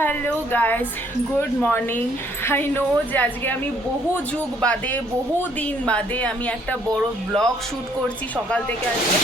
Hello guys good morning I know যে আজকে আমি বহু যুগ বাদে, বহু দিন বাদে আমি একটা বড় ব্লগ শ্যুট করছি সকাল থেকে আজকে।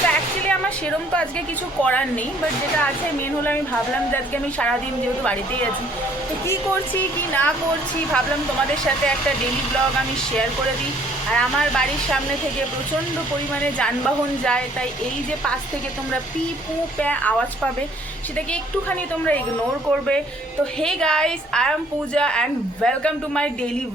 তো অ্যাকচুয়ালি আমার সেরম তো আজকে কিছু করার নেই বাট যেটা আছে মেন হলো আমি ভাবলাম যে আজকে আমি সারাদিন যেহেতু বাড়িতেই আছি, তো কী করছি, কি না করছি, ভাবলাম তোমাদের সাথে একটা ডেলি ব্লগ আমি শেয়ার করে দিই। আর আমার বাড়ির সামনে থেকে প্রচণ্ড পরিমাণে যানবাহন যায়, তাই এই যে পাশ থেকে তোমরা পি পু প্যা আওয়াজ পাবে, সেটাকে একটুখানি তোমরা ইগনোর করবে। তো hey guys I am Puja and welcome to my daily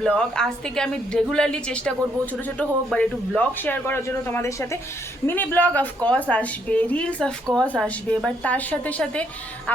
vlog আজ থেকে আমি রেগুলারলি চেষ্টা করব, ছোট ছোট হোক বা একটু ব্লগ শেয়ার করার জন্য তোমাদের সাথে। মিনি ব্লগ অফকোর্স আসবে রিলস অফকোর্স আসবে বাট তার সাথে সাথে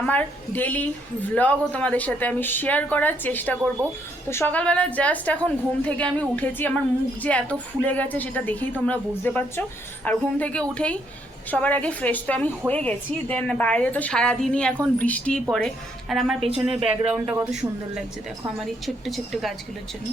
আমার ডেলি ব্লগও তোমাদের সাথে আমি শেয়ার করার চেষ্টা করব। তো সকালবেলা জাস্ট এখন ঘুম থেকে আমি উঠেছি, আমার মুখ যে এত ফুলে গেছে সেটা দেখেই তোমরা বুঝতে পারছ। আর ঘুম থেকে উঠেই সবার আগে ফ্রেশ তো আমি হয়ে গেছি দেন বাইরে তো সারাদিনই এখন বৃষ্টিই পড়ে। আর আমার পেছনের ব্যাকগ্রাউন্ডটা কত সুন্দর লাগছে, দেখো আমার এই ছোট্ট ছোট্ট গাছগুলোর জন্য।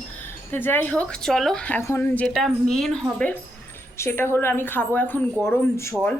তো যাই হোক, চলো, এখন যেটা মেন হবে সেটা হলো আমি খাব এখন গরম জল।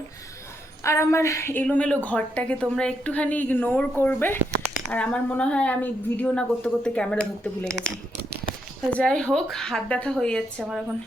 আর আমার এলোমেলো ঘরটাকে তোমরা একটুখানি ইগনোর করবে। আর আমার মনে হয় আমি ভিডিও না করতে করতে ক্যামেরা ধরতে ভুলে গেছি। তো যাই হোক, হাত ব্যথা হয়ে যাচ্ছে আমার এখন।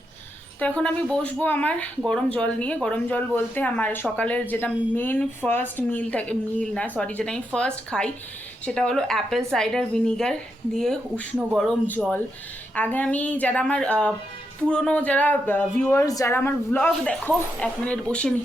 তো এখন আমি বসবো আমার গরম জল নিয়ে। গরম জল বলতে আমার সকালের যেটা মেন ফার্স্ট মিল থাকে মিল না সরি যেটা আমি ফার্স্ট খাই, সেটা হলো অ্যাপেল সাইডার ভিনিগার দিয়ে উষ্ণ গরম জল। আগে আমি যারা আমার পুরনো যারা ভিউয়ার্স যারা আমার ব্লগ দেখো, এক মিনিট বসে নি।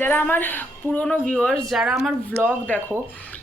যারা আমার পুরনো ভিউয়ার্স যারা আমার ব্লগ দেখো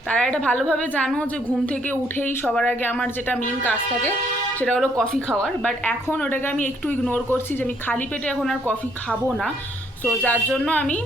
তারা এটা ভালোভাবে জানো যে ঘুম থেকে উঠেই সবার আগে আমার যেটা মেন কাজ থাকে, সেটা হলো কফি খাওয়ার। বাট এখন ওটাকে আমি একটু ইগনোর করছি যে আমি খালি পেটে এখন আর কফি খাব না। সো যার জন্য আমি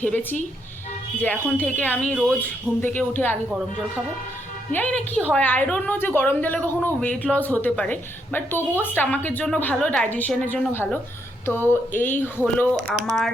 ভেবেছি যে এখন থেকে আমি রোজ ঘুম থেকে উঠে আগে গরম জল খাব। জানি না কি হয় আয়রন যে গরম জলে কখনো ওয়েট লস হতে পারে বাট তবুও স্টামাকের জন্য ভালো ডাইজেশনের জন্য ভালো। তো এই হলো আমার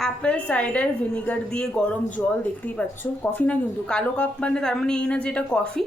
অ্যাপেল সাইডার ভিনিগার দিয়ে গরম জল দেখতেই পাচ্ছ। কফি না কিন্তু, কালো কাপ মানে তার মানে এই না যে এটা কফি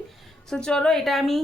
সো চলো এটা আমি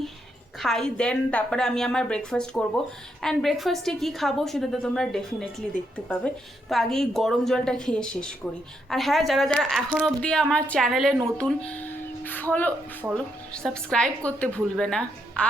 খাই দেন তারপরে আমি আমার ব্রেকফাস্ট করব। অ্যান্ড ব্রেকফাস্টে কী খাব সেটা তো তোমরা ডেফিনেটলি দেখতে পাবে। তো আগে এই গরম জলটা খেয়ে শেষ করি। আর হ্যাঁ যারা যারা এখন অবধি আমার চ্যানেলে নতুন ফলো ফলো সাবস্ক্রাইব করতে ভুলবে না।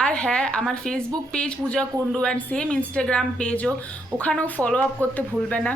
আর হ্যাঁ আমার Facebook page Puja Kundu and same Instagram পেজও ওখানেও ফলো আপ করতে ভুলবে না।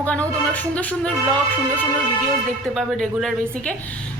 ওখানেও তোমরা সুন্দর সুন্দর ব্লগ সুন্দর সুন্দর ভিডিওস দেখতে পাবে রেগুলার বেসিকে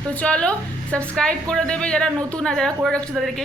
তো চলো সাবস্ক্রাইব করে দেবে যারা নতুন আর যারা করে রাখছো তাদেরকে।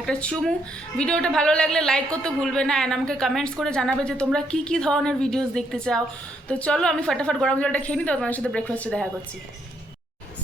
একটা চুমু। ভিডিওটা ভালো লাগলে লাইক করতে ভুলবে না অ্যান্ড আমাকে কমেন্টস করে জানাবে যে তোমরা কি কি ধরনের ভিডিওস দেখতে চাও। তো চলো, আমি ফটাফট গরম জলটা খেয়ে নিই তো তোমাদের সাথে ব্রেকফাস্টে দেখা করছি।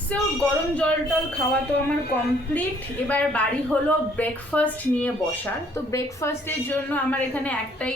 সো গরম জল টল খাওয়া তো আমার কমপ্লিট এবার বাড়ি হলো ব্রেকফাস্ট নিয়ে বসার। তো ব্রেকফাস্টের জন্য আমার এখানে একটাই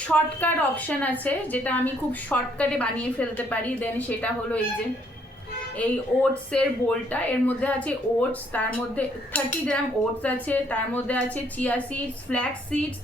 শর্টকাট অপশন আছে, যেটা আমি খুব শর্টকাটে বানিয়ে ফেলতে পারি দেন সেটা হলো এই যে এই ওটসের বোলটা, এর মধ্যে আছে ওটস তার মধ্যে থার্টি গ্রাম ওটস আছে, তার মধ্যে আছে chia seeds flax seeds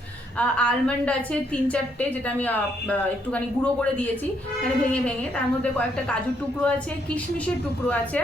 almond আছে তিন চারটে, যেটা আমি একটুখানি গুঁড়ো করে দিয়েছি মানে ভেঙে ভেঙে। তার মধ্যে কয়েকটা কাজুর টুকরো আছে, কিশমিশের টুকরো আছে,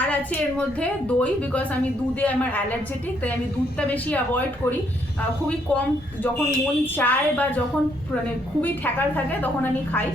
আর আছে এর মধ্যে দই বিকজ আমি দুধে আমার অ্যালার্জেটিক, তাই আমি দুধটা বেশি অ্যাভয়েড করি। খুবই কম যখন মন চায় বা যখন মানে খুবই ঠেকাল থাকে, তখন আমি খাই।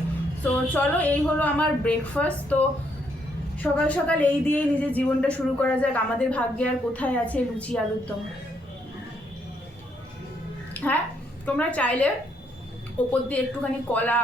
তো চলো, এই হলো আমার ব্রেকফাস্ট তো সকাল সকাল এই দিয়েই নিজের জীবনটা শুরু করা যাক। আমাদের ভাগ্যে আর কোথায় আছে লুচি আলুর দম? হ্যাঁ তোমরা চাইলে ওপর দিয়ে একটুখানি কলা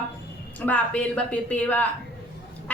বা আপেল বা পেঁপে বা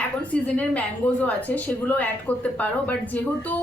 এখন সিজনের ম্যাঙ্গোজও আছে সেগুলো অ্যাড করতে পারো। বাট যেহেতু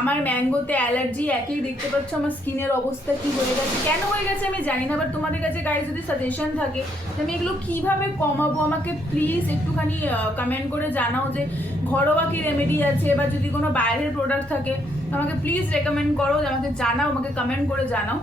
আমার ম্যাঙ্গোতে অ্যালার্জি, একই দেখতে পাচ্ছ আমার স্কিনের অবস্থা কি হয়ে গেছে, কেন হয়ে গেছে আমি জানি না বাট তোমাদের কাছে গায়ে যদি সাজেশন থাকে আমি এগুলো কীভাবে কমাবো, আমাকে প্লিজ একটুখানি কমেন্ট করে জানাও যে ঘরোয়া কি রেমেডি আছে, বা যদি কোনো বাইরের প্রোডাক্ট থাকে, আমাকে প্লিজ রেকমেন্ড করো আমাকে জানাও, আমাকে কমেন্ট করে জানাও।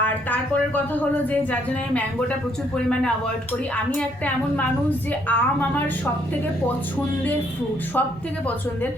আর তারপরের কথা হলো যে, যার জন্য আমি ম্যাঙ্গোটা প্রচুর পরিমাণে অ্যাভয়েড করি, আমি একটা এমন মানুষ যে আম আমার সব থেকে পছন্দের ফ্রুট সব থেকে পছন্দের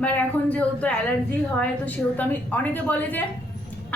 বাট এখন যেহেতু অ্যালার্জি হয়, তো সেহেতু আমি, অনেকে বলে যে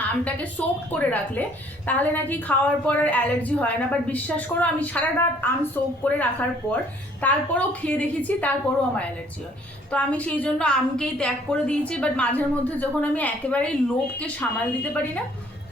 আমটাকে সোক করে রাখলে তাহলে নাকি খাওয়ার পর আর অ্যালার্জি হয় না। বাট বিশ্বাস করো, আমি সারা রাত আম সোক করে রাখার পর তারপরও খেয়ে দেখেছি, তারপরও আমার অ্যালার্জি হয়। তো আমি সেই জন্য আমকেই ত্যাগ করে দিয়েছি বাট মাঝের মধ্যে যখন আমি একেবারেই লোভকে সামাল দিতে পারি না,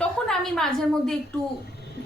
তখন আমি মাঝের মধ্যে একটু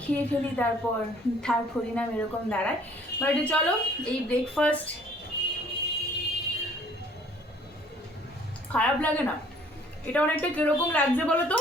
খেয়ে ফেলি, তারপর থার্ড হরিনাম, এরকম দাঁড়ায়। বাট চলো, এই ব্রেকফাস্ট খারাপ লাগে না। এটা অনেকটা কীরকম লাগছে বলো তো?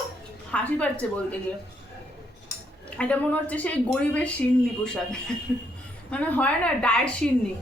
হাসি পাচ্ছে বলতে গিয়ে। এটা মনে হচ্ছে সেই গরিবের সিন্নি প্রসাদ মানে হয় না, ডায়ের সিন্নি।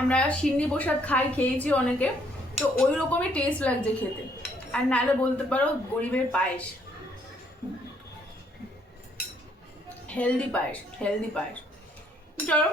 আমরা সিন্নি প্রসাদ খাই, খেয়েছি অনেকে। তো ওই রকমই টেস্ট লাগছে খেতে। আর নাহলে বলতে পারো গরিবের পায়েস। হেলদি পায়েস হেলদি পায়েস। চলো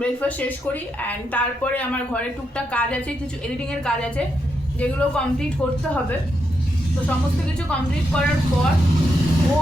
ব্রেকফাস্ট শেষ করি অ্যান্ড তারপরে আমার ঘরে টুকটাক কাজ আছে, কিছু এডিটিংয়ের কাজ আছে, যেগুলো কমপ্লিট করতে হবে। তো সমস্ত কিছু কমপ্লিট করার পর ও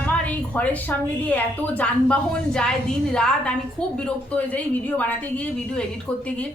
আমার এই ঘরের সামনে দিয়ে এত যানবাহন যায় দিন রাত, আমি খুব বিরক্ত হয়ে যাই ভিডিও বানাতে গিয়ে ভিডিও এডিট করতে গিয়ে।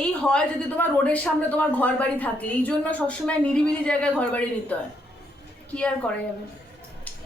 এই হয় যদি তোমার রোডের সামনে তোমার ঘর বাড়ি থাকে, এই জন্য সবসময় নিরিবিলি জায়গায় ঘর বাড়ি নিতে হয়। কি আর করা যাবে?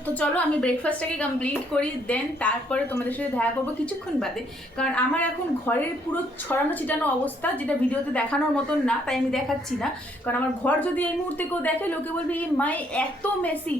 তো চলো, আমি ব্রেকফাস্টটাকে কমপ্লিট করি দেন তারপরে তোমাদের সাথে দেখা করব কিছুক্ষণ বাদে। কারণ আমার এখন ঘরের পুরো ছড়ানো ছিটানো অবস্থা, যেটা ভিডিওতে দেখানোর মতন না, তাই আমি দেখাচ্ছি না। কারণ আমার ঘর যদি এই মুহূর্তে কেউ দেখে, লোকে বলবে এই মাই এত মেসি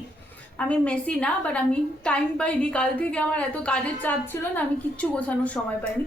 আমি মেসি না বাট আমি টাইম পাইনি। কাল থেকে আমার এত কাজের চাপ ছিল না, আমি কিচ্ছু গোছানোর সময় পাইনি।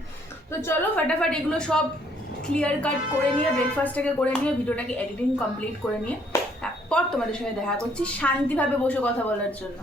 তো চলো, ফাটাফাট এগুলো সব ক্লিয়ার কাট করে নিয়ে ব্রেকফাস্টটাকে করে নিয়ে, ভিডিওটাকে এডিটিং কমপ্লিট করে নিয়ে, তারপর তোমাদের সঙ্গে দেখা করছি শান্তিভাবে বসে কথা বলার জন্য।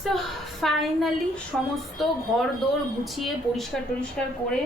সো ফাইনালি সমস্ত ঘর দোর গুছিয়ে, পরিষ্কার টরিষ্কার করে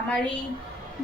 আমার এই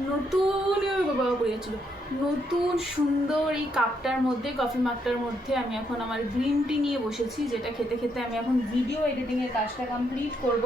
নতুন বাবা করিয়েছিল নতুন সুন্দর এই কাপটার মধ্যে কফি মাগটার মধ্যে আমি এখন আমার গ্রিন টি নিয়ে বসেছি, যেটা খেতে খেতে আমি এখন ভিডিও এডিটিংয়ের কাজটা কমপ্লিট করব।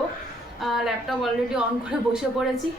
ল্যাপটপ অলরেডি অন করে বসে পড়েছি।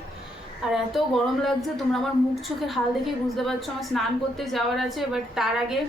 আর এত গরম লাগছে, তোমরা আমার মুখ চোখের হাল দেখে বুঝতে পারছ, আমার স্নান করতে যাওয়ার আছে বাট তার আগে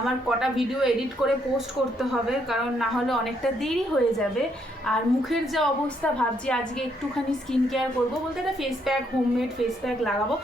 আমার কটা ভিডিও এডিট করে পোস্ট করতে হবে, কারণ না হলে অনেকটা দেরি হয়ে যাবে। আর মুখের যে অবস্থা, ভাবছি আজকে একটুখানি স্কিন কেয়ার করব বলতে একটা face pack homemade face pack লাগাবো।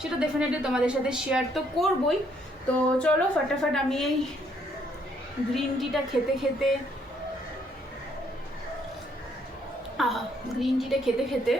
সেটা ডেফিনেটলি তোমাদের সাথে শেয়ার তো করবই। তো চলো, ফটাফট আমি এই গ্রিন টিটা খেতে খেতে গ্রিন টিটা খেতে খেতে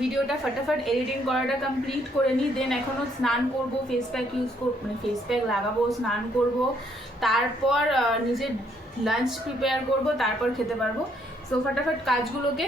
ভিডিওটা ফটাফট এডিটিং করাটা কমপ্লিট করে নিই দেন এখনও স্নান করব ফেস প্যাক ইউজ করব মানে ফেস প্যাক লাগাবো, স্নান করব, তারপর নিজের লাঞ্চ প্রিপেয়ার করব, তারপর খেতে পারব। সো ফটাফট কাজগুলোকে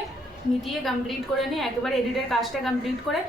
মিটিয়ে কমপ্লিট করে নিই, একেবারে এডিটের কাজটা কমপ্লিট করে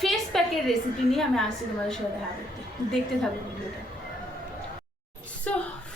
ফেস প্যাকের রেসিপি নিয়ে আমি আসছি তোমাদের সাথে দেখা করতে দেখতে থাকব ভিডিওটা।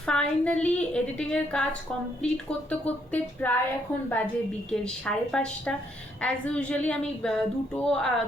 ফাইনালি এডিটিংয়ের কাজ কমপ্লিট করতে করতে প্রায় এখন বাজে বিকেল সাড়ে পাঁচটা। অ্যাজ ইউজুয়ালি আমি দুটো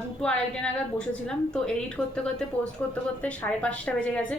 দুটো আড়াইটে নাগাদ বসেছিলাম। তো এডিট করতে করতে পোস্ট করতে করতে সাড়ে পাঁচটা বেজে গেছে।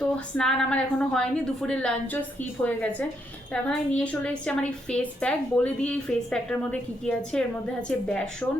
তো স্নান আমার এখনও হয়নি, দুপুরের লাঞ্চও স্কিপ হয়ে গেছে। তো এখন আমি নিয়ে চলে এসেছি আমার এই ফেস প্যাক বলে দিয়ে এই ফেস প্যাকটার মধ্যে কী কী আছে? এর মধ্যে আছে বেসন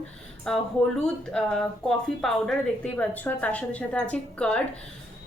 হলুদ কফি পাউডার দেখতেই পাচ্ছ। আর তার সাথে সাথে আছে কার্ড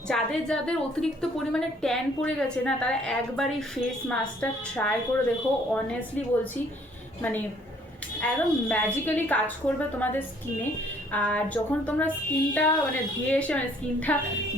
যাদের যাদের অতিরিক্ত পরিমাণে ট্যান পড়ে গেছে না, তারা একবারই ফেস মাস্কটা ট্রাই করে দেখো। অনেস্টলি বলছি মানে একদম ম্যাজিক্যালি কাজ করবে তোমাদের স্কিনে আর যখন তোমরা স্কিনটা মানে ধুয়ে এসে মানে স্কিনটা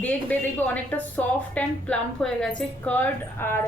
দেখবে দেখবে অনেকটা সফট অ্যান্ড প্লাম্প হয়ে গেছে। কার্ড আর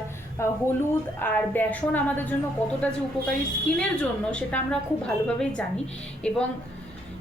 হলুদ আর বেসন আমাদের জন্য কতটা যে উপকারী স্কিনের জন্য, সেটা আমরা খুব ভালোভাবেই জানি। এবং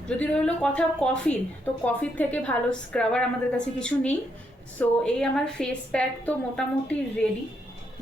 যদি রইল কথা কফির তো কফির থেকে ভালো স্ক্রাবার আমাদের কাছে কিছু নেই। সো এই আমার ফেস প্যাক তো মোটামুটি রেডি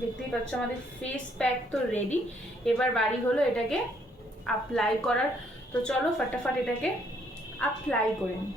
দেখতেই পাচ্ছ আমাদের ফেস প্যাক তো রেডি এবার বাড়ি হলো এটাকে অ্যাপ্লাই করার। তো চলো, ফটাফট এটাকে অ্যাপ্লাই করে নিই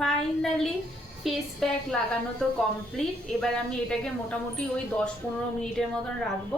ফাইনালি ফেস প্যাক লাগানো তো কমপ্লিট এবার আমি এটাকে মোটামুটি ওই দশ পনেরো মিনিটের মতন রাখব।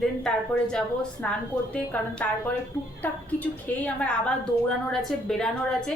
দেন তারপরে যাব স্নান করতে, কারণ তারপরে টুকটাক কিছু খেয়েই আমার আবার দৌড়ানোর আছে বেরানোর আছে।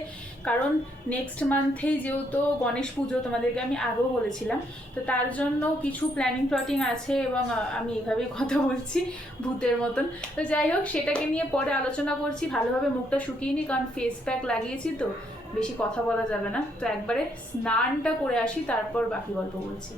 কারণ নেক্সট মান্থেই যেহেতু গণেশ পুজো, তোমাদেরকে আমি আগেও বলেছিলাম, তো তার জন্য কিছু প্ল্যানিং প্লটিং আছে এবং আমি এভাবেই কথা বলছি ভূতের মতন। তো যাই হোক, সেটাকে নিয়ে পরে আলোচনা করছি, ভালোভাবে মুখটা শুকিয়ে নিই কারণ ফেস প্যাক লাগিয়েছি তো। বেশি কথা বলা যাবে না। তো একবারে স্নানটা করে আসি তারপর বাকি গল্প বলছি।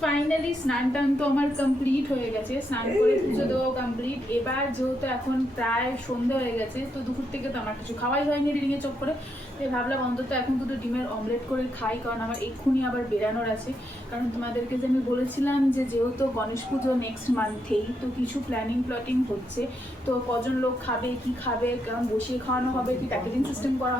ফাইনালি স্নান টান তো আমার কমপ্লিট হয়ে গেছে। স্নান করে পুজো দেওয়া কমপ্লিট এবার যেহেতু এখন প্রায় সন্ধে হয়ে গেছে তো দুপুর থেকে তো আমার কিছু খাওয়াই হয়নি রিডিংয়ে চপ করে তাই ভাবলাম অন্তত এখন দুটো ডিমের অমলেট করে খাই কারণ আমার এক্ষুনি আবার বেরানোর আছে। কারণ তোমাদেরকে যে আমি বলেছিলাম যে যেহেতু গণেশ পুজো নেক্সট মান্থেই তো কিছু প্ল্যানিং প্লটিং হচ্ছে। তো কজন লোক খাবে কি খাবে কারণ বসিয়ে খাওয়ানো হবে কি প্যাকেজিং সিস্টেম করা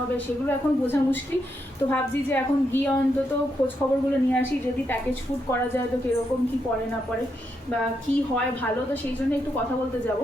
হবে সেগুলো এখন বোঝা মুশকিল। তো ভাবছি যে এখন গিয়ে অন্তত খোঁজ খবরগুলো নিয়ে আসি যদি প্যাকেজ ফুড করা যায়, তো কীরকম কি পড়ে, না পড়ে, বা কি হয় ভালো, তো সেই জন্য একটু কথা বলতে যাব।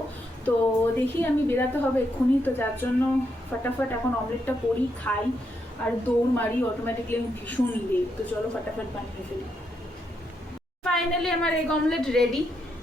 তো দেখি আমি বেরাতে হবে এক্ষুনি, তো যার জন্য ফটাফট এখন অমলেটটা করি খাই, আর দৌড় মারি অটোমেটিকলি আমি ভীষণ লেট তো চলো ফটাফট বানিয়ে ফেলি। ফাইনালি আমার এগ অমলেট রেডি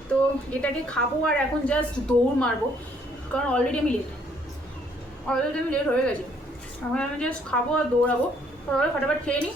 তো এটাকে খাব আর এখন জাস্ট দৌড় মারবো, কারণ অলরেডি আমি লেট অলরেডি আমি লেট হয়ে গেছি। এখন আমি জাস্ট খাব আর দৌড়াবো। ফটাফট খেয়ে নিই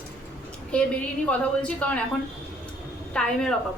খেয়ে বেরিয়ে নিই কথা বলছি, কারণ এখন টাইমের অভাব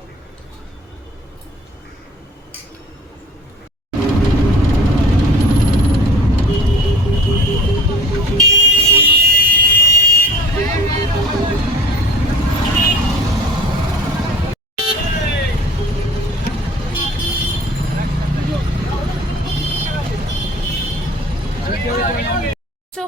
তো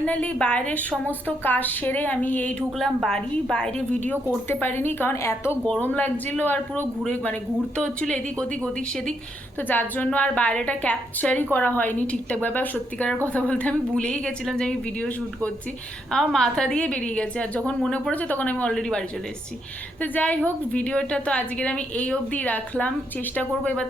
ফাইনালি বাইরের সমস্ত কাজ সেরে আমি এই ঢুকলাম বাড়ি। বাইরে ভিডিও করতে পারিনি, কারণ এত গরম লাগছিল আর পুরো ঘুরে মানে ঘুরতে হচ্ছিল এদিক ওদিক ওদিক সেদিক। তো যার জন্য আর বাইরেটা ক্যাপচারই করা হয়নি ঠিকঠাকভাবে আর সত্যিকারের কথা বলতে আমি ভুলেই গেছিলাম যে আমি ভিডিও শ্যুট করছি। আমার মাথা দিয়ে বেরিয়ে গেছে আর যখন মনে পড়েছে তখন আমি অলরেডি বাড়ি চলে এসেছি। তো যাই হোক ভিডিওটা তো আজকের আমি এই অবধি রাখলাম। চেষ্টা করব এবার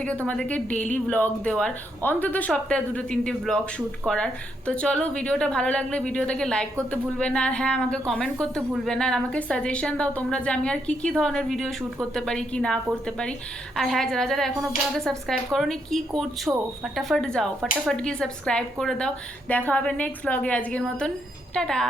থেকে তোমাদেরকে ডেলি ব্লগ দেওয়ার। অন্তত সপ্তাহে দুটো, তিনটে ব্লগ শ্যুট করার। তো চলো ভিডিওটা ভালো লাগলে ভিডিওটাকে লাইক করতে ভুলবে না, আর হ্যাঁ আমাকে কমেন্ট করতে ভুলবে না, আর আমাকে সাজেশন দাও তোমরা যে আমি আর কী কী ধরনের ভিডিও শ্যুট করতে পারি, কি না করতে পারি। আর হ্যাঁ যারা যারা এখন অব্দি আমাকে সাবস্ক্রাইব করোনি, কি করছ? ফটাফট যাও, ফটাফট গিয়ে সাবস্ক্রাইব করে দাও। দেখা হবে নেক্সট ব্লগে আজকের মতন, টাটা।